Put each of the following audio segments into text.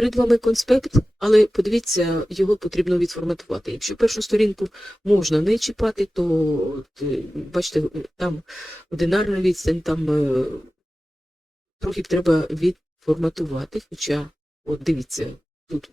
перед вами конспект, але подивіться, його потрібно відформатувати. Якщо першу сторінку можна не чіпати, то е, бачите, там одинарна відстань, там е, трохи треба відформатувати, хоча, от дивіться, тут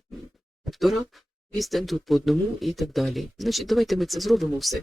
півтора відстань, тут по одному і так далі. Значить, давайте ми це зробимо все.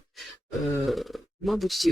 Е, мабуть,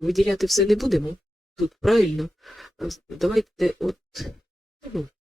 виділяти все не будемо. Тут правильно. Давайте от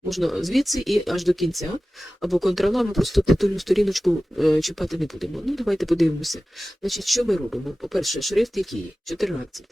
можна звідси і аж до кінця, або контролами, просто титульну сторіночку е, чіпати не будемо. Ну, давайте подивимося. Значить, що ми робимо? По-перше, шрифт який? 14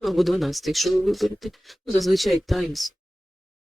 ну, або 12, якщо ви виберете. Ну, зазвичай Times,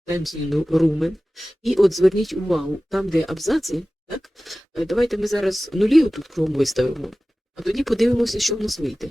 Times Roman. І от зверніть увагу, там, де абзаці, так? е, Давайте ми зараз нулі отут кром виставимо, а тоді подивимося, що в нас вийде.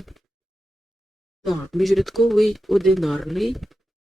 Так, міжрядковий одинарний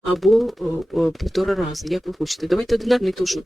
або о, півтора рази, як ви хочете. Давайте одинарний, то що.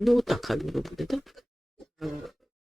Ну, отак хай воно буде, так? Е,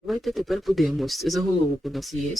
Давайте тепер подивимось. Заголовок у нас є.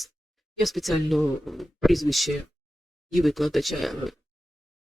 Я спеціально прізвище і викладача. е,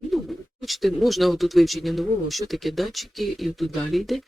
Ну, хочете, можна тут вивчення нового, що таке датчики, і тут далі йде.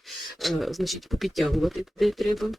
Е, Значить, попідтягувати, де треба.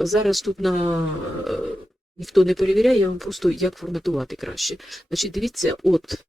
Зараз тут на ніхто не перевіряє, я вам просто як форматувати краще. Значить, дивіться, от.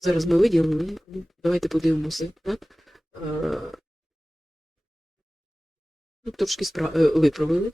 Зараз ми виділили. Ну, Давайте подивимося, так? Е, Ну, трошки спра... е, виправили.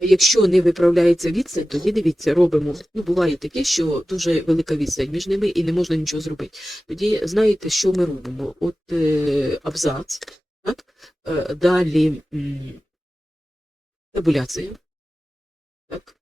Якщо не виправляється відстань, тоді дивіться, робимо. Ну, буває таке, що дуже велика відстань між ними і не можна нічого зробити. Тоді знаєте, що ми робимо? От е, абзац, так? Далі табуляція. Так,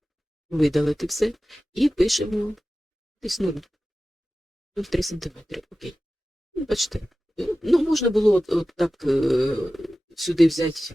видалити все. І пишемо десь 0, 0,3 см. Окей. Ну, бачите, ну, можна було от, от так е, сюди взяти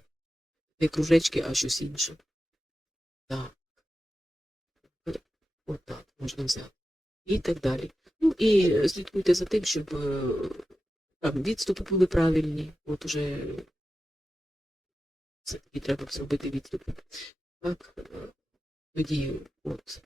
не кружечки, а щось інше. Так. Е, Отак можна взяти. І так далі. Ну і слідкуйте за тим, щоб е, там відступи були правильні. От уже все-таки треба зробити відступи. Так, е, тоді от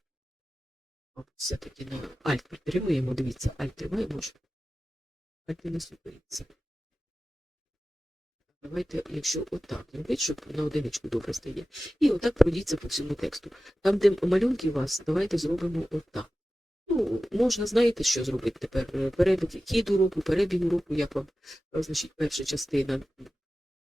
все-таки на Альт притримуємо, дивіться, Альт тримаємо, що Альт не слухається. Давайте, якщо отак зробити, щоб на одиничку добре стає. І отак пройдіться по всьому тексту. Там, де малюнки у вас, давайте зробимо отак. Ну, можна, знаєте, що зробити тепер? Е, Перебіг хід уроку, перебіг уроку, як вам, е, значить, перша частина.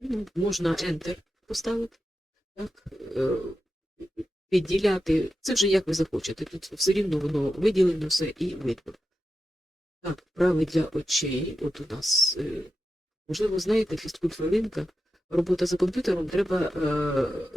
Ну, можна Enter поставити. Так, е, відділяти. Це вже як ви захочете. Тут все рівно воно виділено все і видно. Так, вправи для очей. От у нас е, Можливо, знаєте, фізкульт хвилинка, робота за комп'ютером, треба е,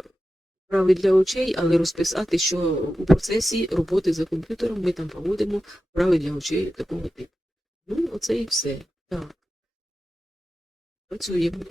вправи для очей, але розписати, що у процесі роботи за комп'ютером ми там проводимо вправи для очей такого типу. Ну, оце і все. Так. Працюємо.